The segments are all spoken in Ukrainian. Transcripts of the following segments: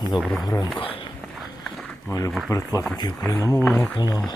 Доброго ранку. Мої любі передплатники україномовного каналу.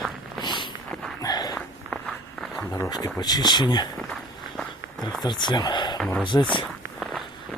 Дорожки почищені. Тракторцем морозець,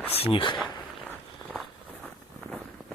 сніг.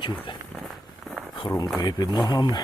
Чути. Хрумкає під ногами.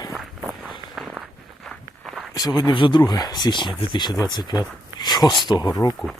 Сьогодні вже 2 січня 2025 6 року.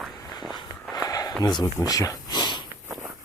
Не звикну ще.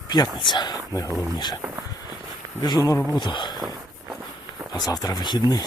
П'ятниця найголовніше. Біжу на роботу, а завтра вихідний.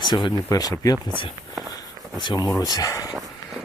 Сьогодні перша п'ятниця у цьому році.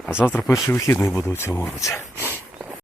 А завтра перший вихідний буде у цьому році.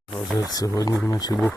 Вже сьогодні вночі був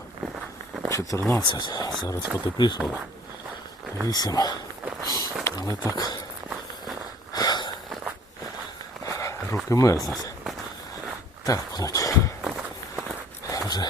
14, зараз потеплішало 8. Але так руки мерзнуть. Так будуть. Вже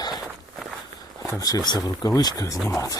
навчився в рукавичках знімати.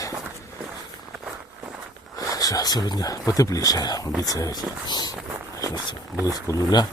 Що сьогодні потепліше обіцяють. Щось близько нуля.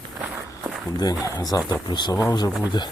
День завтра плюсова вже буде.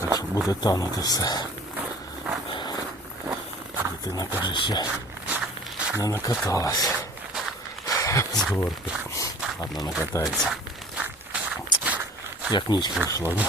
Так що буде танути все. Дитина каже, ще не накаталась з горки. Ладно, накатається. Як нічка йшла, ну.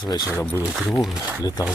З вечора були тривоги, літали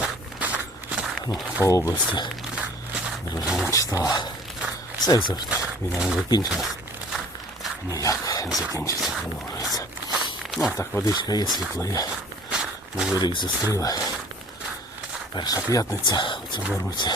ну, по області. Дружина читала. Все завжди. Війна не закінчилась. Ніяк не закінчиться, продовжується. Ну, так водичка є, світло є. Новий рік зустріли. Перша п'ятниця у цьому році.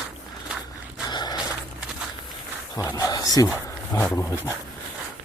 Ладно, всім гарного дня.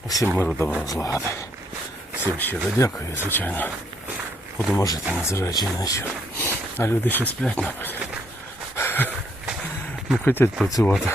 Всім миру добра злагоди. Всім щиро дякую, звичайно. Будемо жити, незважаючи на що. А люди ще сплять, мабуть. Не хочуть працювати.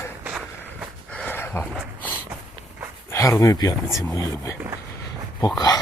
Гарної п'ятниці, мої люби. Пока.